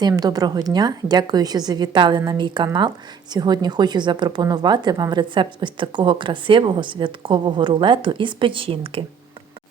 Всім доброго дня! Дякую, що завітали на мій канал. Сьогодні хочу запропонувати вам рецепт ось такого красивого святкового рулету із печінки.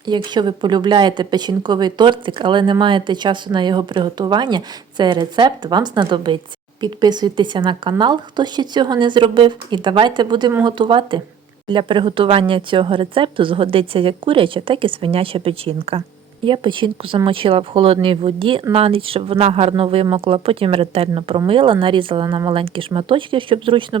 Якщо ви полюбляєте печінковий тортик, але не маєте часу на його приготування, цей рецепт вам знадобиться. Підписуйтеся на канал, хто ще цього не зробив, і давайте будемо готувати. Для приготування цього рецепту згодиться як куряча, так і свиняча печінка. Я печінку замочила в холодній воді на ніч, щоб вона гарно вимокла, потім ретельно промила, нарізала на маленькі шматочки, щоб зручно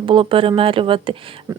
було перемелювати.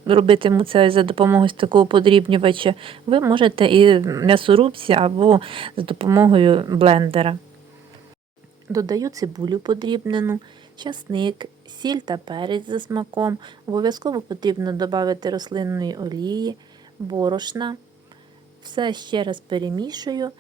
Робитиму це за допомогою такого подрібнювача. Ви можете і м'ясорубці або за допомогою блендера. Додаю цибулю подрібнену, часник, сіль та перець за смаком. Обов'язково потрібно додати рослинної олії, борошна. Все ще раз перемішую.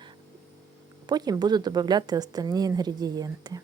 Потім буду додавати остальні інгредієнти.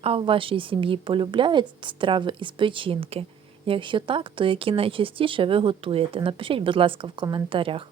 А в вашій сім'ї полюбляють страви із печінки? Якщо так, то які найчастіше ви готуєте? Напишіть, будь ласка, в коментарях.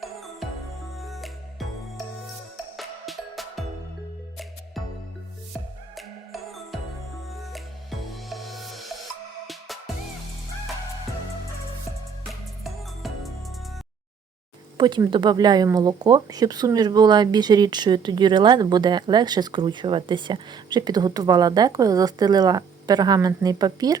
Потім додаю молоко, щоб суміш була більш рідшою, тоді рулет буде легше скручуватися. Вже підготувала деко, застелила пергаментний папір.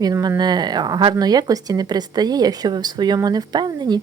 Він в мене гарної якості не пристає. Якщо ви в своєму не впевнені,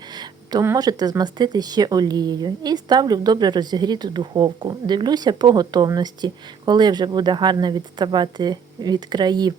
то можете змастити ще олією. І ставлю в добре розігріту духовку. Дивлюся по готовності. Коли вже буде гарно відставати від країв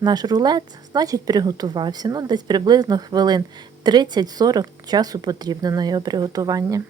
наш рулет, значить приготувався. Ну, Десь приблизно хвилин 30-40 часу потрібно на його приготування.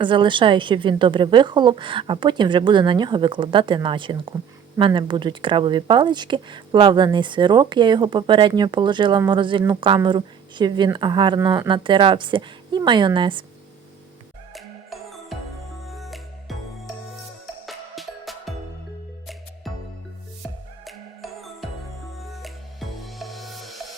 Залишаю, щоб він добре вихолов, а потім вже буду на нього викладати начинку. У мене будуть крабові палички, плавлений сирок, я його попередньо положила в морозильну камеру, щоб він гарно натирався, і майонез.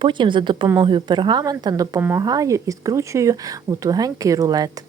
Потім за допомогою пергамента допомагаю і скручую у тугенький рулет.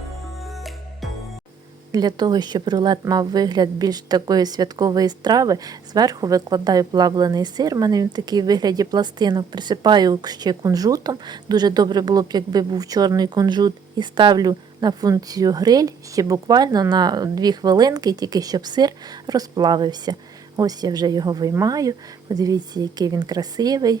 Для того, щоб рулет мав вигляд більш такої святкової страви, зверху викладаю плавлений сир, у мене він такий в вигляді пластинок, присипаю ще кунжутом. Дуже добре було б, якби був чорний кунжут, і ставлю на функцію гриль ще буквально на 2 хвилинки, тільки щоб сир розплавився. Ось я вже його виймаю. Подивіться, який він красивий.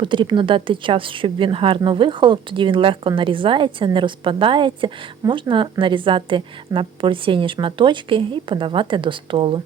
Потрібно дати час, щоб він гарно вихолов, тоді він легко нарізається, не розпадається. Можна нарізати на порційні шматочки і подавати до столу.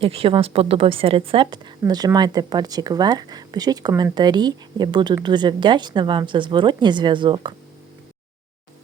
Якщо вам сподобався рецепт, нажимайте пальчик вверх, пишіть коментарі, я буду дуже вдячна вам за зворотній зв'язок.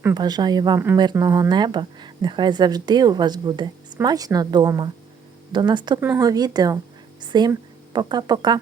Бажаю вам мирного неба, нехай завжди у вас буде смачно вдома. До наступного відео. Всім пока-пока!